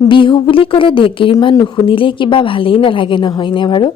বিহু বুলি ক'লে ঢেঁকীৰ মাত নুশুনিলেই কিবা ভালেই নালাগে নহয়নে বাৰু?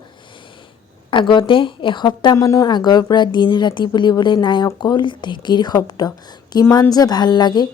আগতে এসপ্তাহমানৰ আগৰ পৰা দিন ৰাতি বুলিবলৈ নাই অকল ঢেঁকীৰ শব্দ। কিমান যে ভালো লাগে।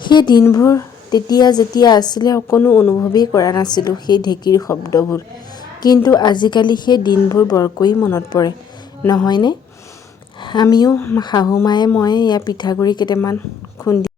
সেই দিনবোৰ তেতিয়া যেতিয়া আছিলে অকণো অনুভৱেই কৰা নাছিলোঁ সেই ঢেঁকীৰ শব্দবোৰ। কিন্তু আজিকালি সেই দিনবোৰ বৰকৈ মনত পৰে, নহয়নে? আমিও শাহু মায়ে এয়া পিঠাগুড়ি কেইটামান খুন্দি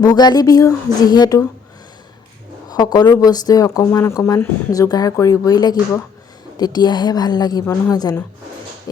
ভোগালী বিহু যিহেতু সকলো বস্তুৱে অকণমান অকণমান যোগাৰ কৰিবই লাগিব তেতিয়াহে ভাল লাগিব নহয় জানো?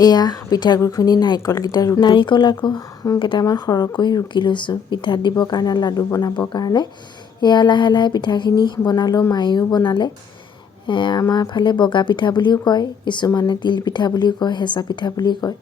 এয়া পিঠাগুড়ি খুন্দি নাৰিকলকেইটা ৰু নাৰিকল আকৌ কেইটামান সৰহকৈ ৰুকি লৈছোঁ। পিঠাত দিবৰ কাৰণে লাডু বনাবৰ কাৰণে। এয়া লাহে লাহে পিঠাখিনি বনালোঁ মায়েও বনালে। আমাৰ ফালে বগা পিঠা বুলিও কয় কিছুমানে তিল পিঠা বুলিও কয় হেঁচা পিঠা বুলি কয়।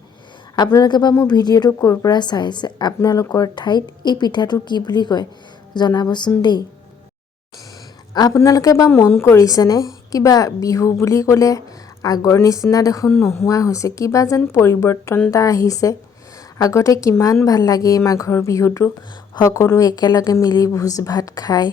আপোনালোকে বা মোৰ ভিডিঅ'টো ক'ৰ পৰা চাই আছে? আপোনালোকৰ ঠাইত এই পিঠাটো কি বুলি কয়? জনাবচোন দেই। আপোনালোকে বা মন কৰিছেনে? কিবা বিহু বুলি ক'লে আগৰ নিচিনা দেখোন নোহোৱা হৈছে। কিবা যেন পৰিৱৰ্তন এটা আহিছে। আগতে কিমান ভাল লাগে এই মাঘৰ বিহুটো। সকলো একেলগে মিলি ভোজ ভাত খাই।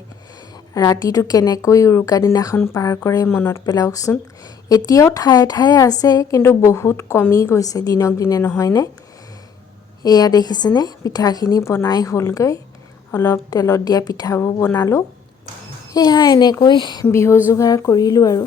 ৰাতিটো কেনেকৈ উৰুকা দিনাখন পাৰ কৰে মনত পেলাওকচোন। এতিয়াও ঠায়ে ঠায়ে আছে কিন্তু বহুত কমি গৈছে দিনক দিনে নহয়নে? এয়া দেখিছেনে? পিঠাখিনি বনাই হ'লগৈ। অলপ তেলত দিয়া পিঠাবোৰ বনালোঁ। সেয়া এনেকৈ বিহু যোগাৰ কৰিলোঁ আৰু।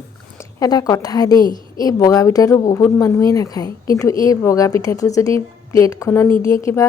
এটা কথা দেই এই বগা পিঠাটো বহুত মানুহেই নাখায়। কিন্তু এই বগা পিঠাটো যদি প্লেটখনত নিদিয়ে কিবা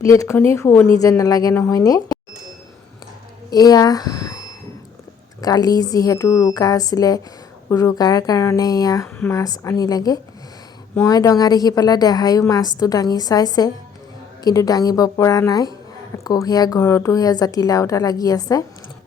প্লেটখনেই শুৱনি যেন নালাগে নহয়নে? এয়া কালি যিহেতু উৰুকা আছিলে উৰুকাৰ কাৰণে এয়া মাছ আনিলেগৈ মই ডঙা দেখি পেলাই দেহায়ো মাছটো দাঙি চাইছে কিন্তু দাঙিব পৰা নাই। আকৌ সেয়া ঘৰতো সেয়া জাতিলাও এটা লাগি আছে।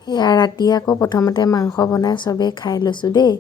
সেয়া ৰাতি আকৌ প্ৰথমতে মাংস বনাই চবেই খাই লৈছোঁ দেই।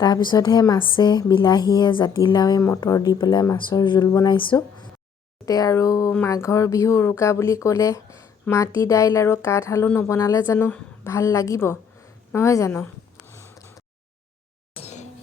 তাৰপিছতহে মাছে বিলাহীয়ে জাতিলাওৱে মটৰ দি পেলাই মাছৰ জোল বনাইছোঁ। তাতে আৰু মাঘৰ বিহু উৰুকা বুলি ক'লে মাটি দাইল আৰু কাঠ আলু নবনালে জানো ভাল লাগিব নহয় জানো?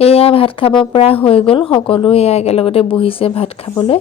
এয়া ভাত খাব পৰা হৈ গ'ল সকলো এয়া একেলগতে বহিছে ভাত খাবলৈ।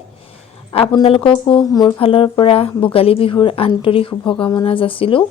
আপোনালোককো মোৰ ফালৰ পৰা ভোগালী বিহুৰ আন্তৰিক শুভকামনা যাচিলোঁ।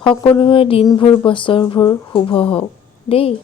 সকলোৰে দিনবোৰ বছৰবোৰ শুভ হওক দেই।